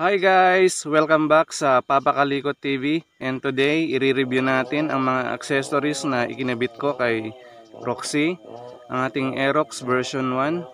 Hi guys! Welcome back sa Papa Kalikot TV and today i-review natin ang mga accessories na ikinabit ko kay Roxy ang ating Aerox version 1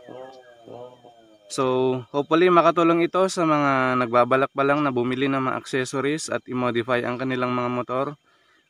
So hopefully makatulong ito sa mga nagbabalak pa lang na bumili ng mga accessories at i-modify ang kanilang mga motor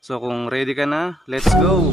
So kung ready ka na, let's go!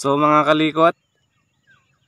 So mga kalikot,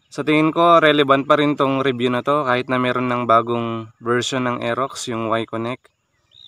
sa tingin ko relevant pa rin tong review na to kahit na meron ng bagong version ng Aerox, yung Y-Connect.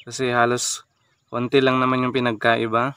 Kasi halos konti lang naman yung pinagkaiba.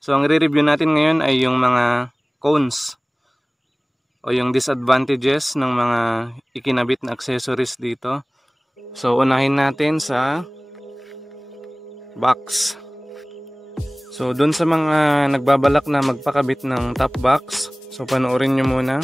So ang re-review natin ngayon ay yung mga cones o yung disadvantages ng mga ikinabit na accessories dito. So unahin natin sa box. So, dun sa mga nagbabalak na magpakabit ng top box, so panoorin nyo muna.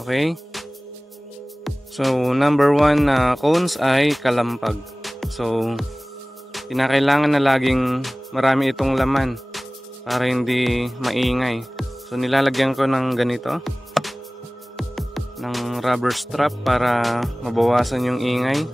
Okay? So, number one na cones ay kalampag. So, kinakailangan na laging marami itong laman para hindi maingay. So, nilalagyan ko ng ganito ng rubber strap para mabawasan yung ingay.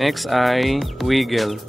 Next ay wiggle.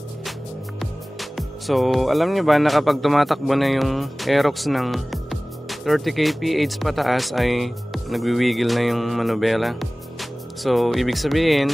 So, alam nyo ba na kapag tumatakbo na yung Aerox ng 30 kph pataas ay nagwiwigil na yung manubela. So, ibig sabihin,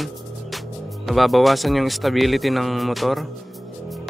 nababawasan yung stability ng motor,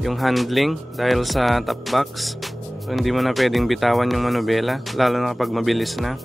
yung handling dahil sa top box. So, hindi mo na pwedeng bitawan yung manubela, lalo na kapag mabilis na.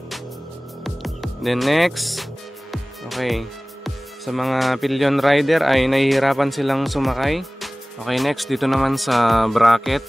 Then next, okay, sa mga pillion rider ay nahihirapan silang sumakay Okay, next dito naman sa bracket.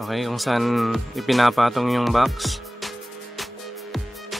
Okay, kung saan ipinapatong yung box.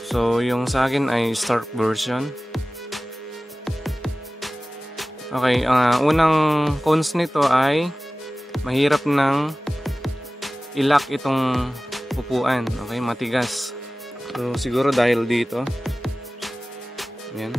So, yung sa akin ay start version. Okay, ang uh, unang cons nito ay mahirap nang ilak itong upuan. Okay, matigas. So, siguro dahil dito. Yan.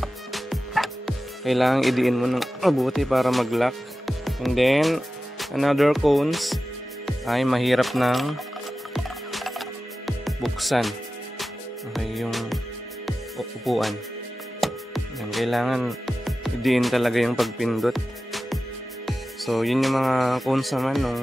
Kailangan idiin mo ng mabuti para mag-lock. And then, another cones ay mahirap ng buksan. Okay yung upuan. Yan, kailangan idiin talaga yung pagpindot. So yun yung mga cones naman ng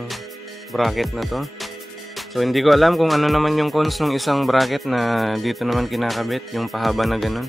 bracket na to. So hindi ko alam kung ano naman yung cones ng isang bracket na dito naman kinakabit yung pahaba na ganun.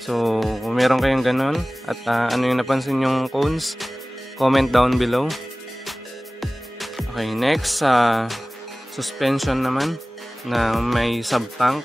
So kung meron kayong ganun at uh, ano yung napansin yung cones comment down below Okay, next sa uh, suspension naman na may sub-tank.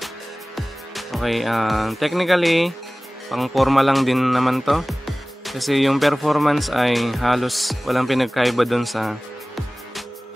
Okay, uh, technically pang forma lang din naman to. Kasi yung performance ay halos walang pinagkaiba doon sa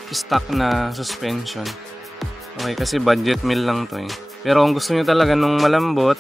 stock na suspension. Okay, kasi budget meal lang to eh. Pero kung gusto nyo talaga nung malambot,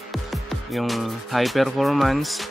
yung high performance,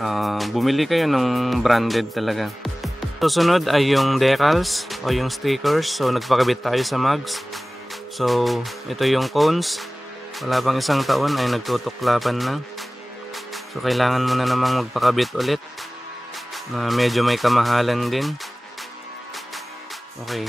uh, bumili kayo ng branded talaga. Susunod ay yung decals o yung stickers. So nagpakabit tayo sa mugs. So ito yung cones. Wala pang isang taon ay nagtutuklapan na. So kailangan mo na namang magpakabit ulit. Na medyo may kamahalan din. Okay.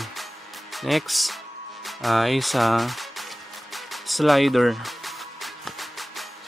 Next ay sa slider.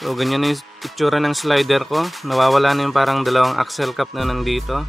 So ganyan na yung itsura ng slider ko. Nawawala na yung parang dalawang axle cap na nandito.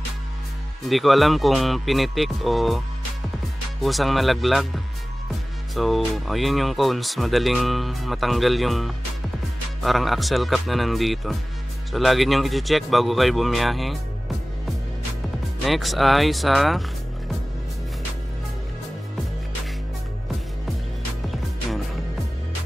Hindi ko alam kung pinitik o kusang nalaglag. So, ayun yung cones. Madaling matanggal yung parang axle cap na nandito. So, lagi nyong i-check bago kayo bumiyahe. Next ay sa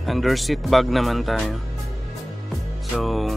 under seat bag naman tayo. So,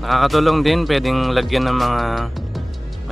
nakakatulong din. Pwedeng lagyan ng mga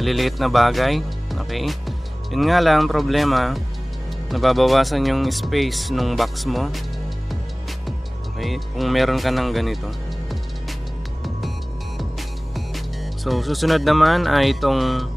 maliliit na bagay. Okay? Yun nga lang problema nababawasan yung space nung box mo. Okay? Kung meron ka ng ganito. So susunod naman ay itong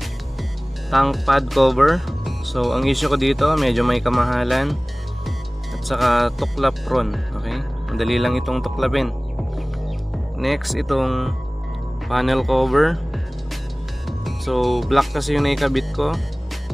tank pad cover. So ang issue ko dito medyo may kamahalan at saka tuklap ron. Okay? Madali lang itong tuklapin next itong panel cover So black kasi yung naikabit ko.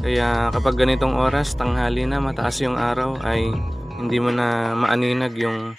Kaya kapag ganitong oras, tanghali na, mataas yung araw, ay hindi mo na maaninag yung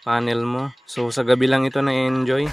panel mo. So sa gabi lang ito na-enjoy.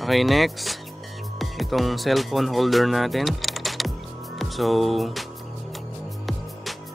Okay, next. Itong cellphone holder natin. So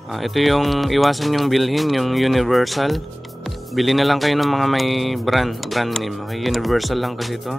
ah, ito yung iwasan yung bilhin, yung universal. Bili na lang kayo ng mga may brand, brand name. Okay, universal lang kasi ito.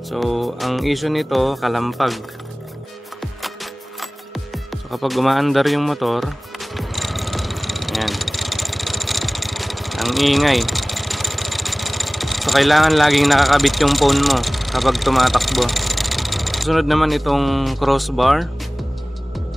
So ang issue nito, kalampag. So kapag umaandar yung motor, ayan. Ang ingay. So kailangan laging nakakabit yung phone mo kapag tumatakbo. Sunod naman itong crossbar.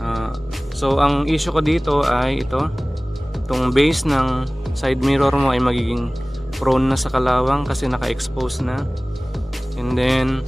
Ah, so ang issue ko dito ay ito. Itong base ng side mirror mo ay magiging prone na sa kalawang kasi naka-expose na. And then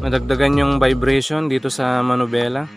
madagdagan yung vibration dito sa manubela.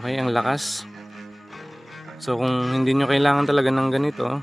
Okay, ang lakas. So kung hindi nyo kailangan talaga ng ganito,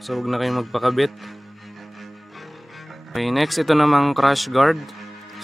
so huwag na kayo magpakabit. Okay, next ito namang crash guard.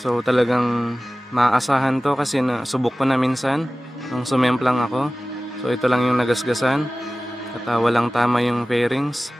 So talagang maaasahan to kasi na, subok ko na minsan nung sumemplang ako. So ito lang yung nagasgasan at uh, walang tama yung fairings.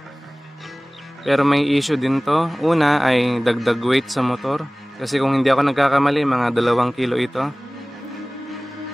Pero may issue din to. Una ay dagdag weight sa motor. Kasi kung hindi ako nagkakamali, mga dalawang kilo ito.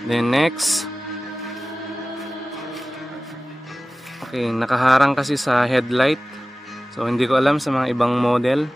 Then next. Okay, nakaharang kasi sa headlight. So hindi ko alam sa mga ibang model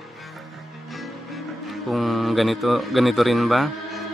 kung ganito ganito rin ba.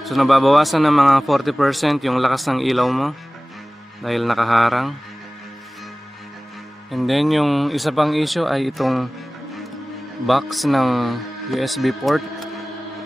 So nababawasan ng mga 40% yung lakas ng ilaw mo dahil nakaharang. And then yung isa pang issue ay itong box ng USB port.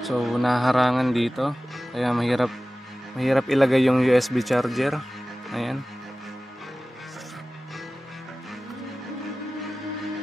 So naharangan dito kaya mahirap mahirap ilagay yung USB charger. Ayan.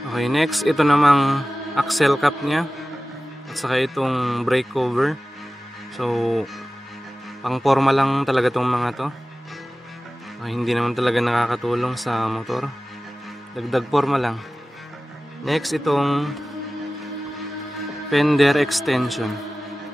Okay, next ito namang axle cap niya at saka itong brake cover. So pang forma lang talaga tong mga to. Okay, hindi naman talaga nakakatulong sa motor. Dagdag forma lang. Next itong fender extension.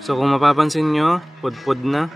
So kung mapapansin nyo, pudpud na.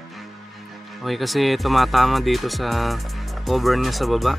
Okay kasi tumatama dito sa cover niya sa baba.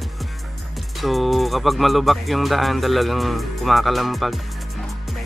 So kapag malubak yung daan talagang kumakalampag.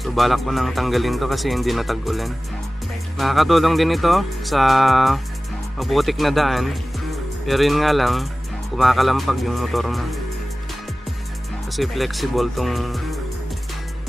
So balak ko nang tanggalin to kasi hindi natag-ulan. Nakakatulong din ito sa maputik na daan. Pero yun nga lang, kumakalampag yung motor mo. Kasi flexible tong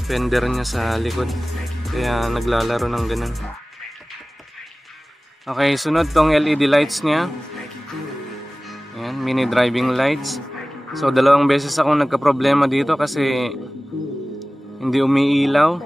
fender niya sa likod. Kaya naglalaro ng ganun. Okay, sunod tong LED lights niya. Ayan, mini driving lights. So, dalawang beses akong nagka-problema dito kasi hindi umiilaw.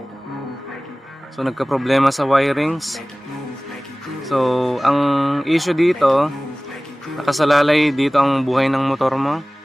So, nagka-problema sa wirings. So, ang issue dito, nakasalalay dito ang buhay ng motor mo.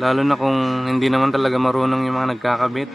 Lalo na kung hindi naman talaga marunong yung mga nagkakabit.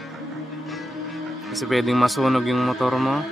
Kasi pwedeng masunog yung motor mo.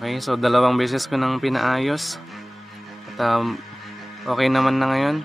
Okay, so dalawang beses ko nang pinaayos. At um, okay naman na ngayon.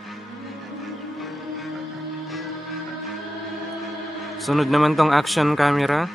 Sunod naman tong action camera.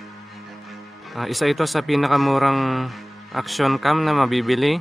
Uh, isa ito sa pinakamurang action cam na mabibili.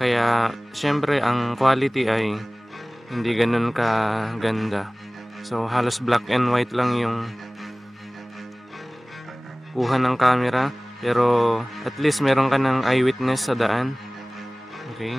Kaya syempre ang quality ay hindi ganun ka ganda. So halos black and white lang yung kuha ng camera. Pero at least meron ka ng eyewitness sa daan. Okay.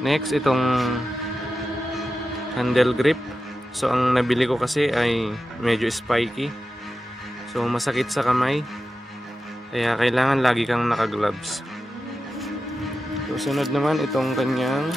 Next itong handle grip. So ang nabili ko kasi ay medyo spiky. So masakit sa kamay. Kaya kailangan lagi kang naka-gloves. So sunod naman itong kanyang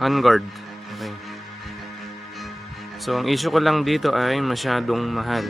handguard. Okay. So ang issue ko lang dito ay masyadong mahal.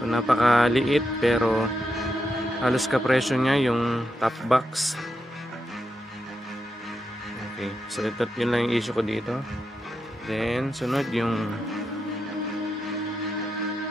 So napakaliit pero halos kapresyo niya yung top box. Okay, so ito yun lang yung issue ko dito. Then sunod yung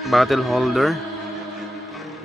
bottle holder.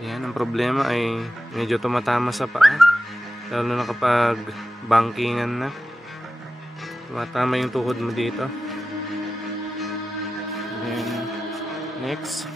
Ayan, ang problema ay medyo tumatama sa paa. Lalo na kapag bankingan na. Tumatama yung tuhod mo dito. Then next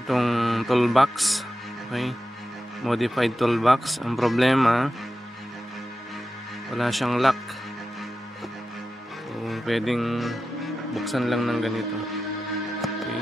itong toolbox okay modified toolbox ang problema wala siyang lock pwedeng buksan lang ng ganito. Okay.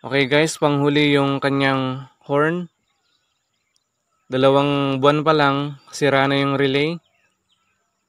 Okay guys, panghuli yung kanyang horn. Dalawang buwan pa lang, sira na yung relay.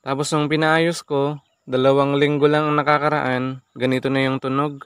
Tapos nung pinaayos ko, dalawang linggo lang ang nakakaraan, ganito na yung tunog.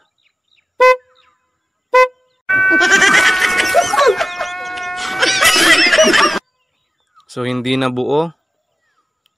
So hindi na buo.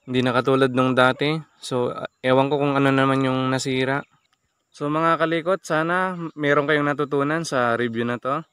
Hindi na katulad nung dati. So ewan ko kung ano naman yung nasira. So mga kalikot, sana meron kayong natutunan sa review na to.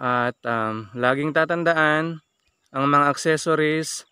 At um, laging tatandaan, ang mga accessories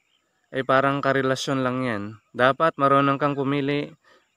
ay parang karelasyon lang yan. Dapat marunong kang pumili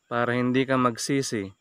para hindi ka magsisi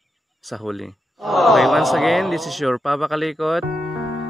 sa huli. Okay, once again, this is your Papa Kalikot.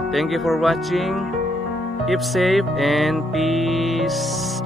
Thank you for watching. Keep safe and peace.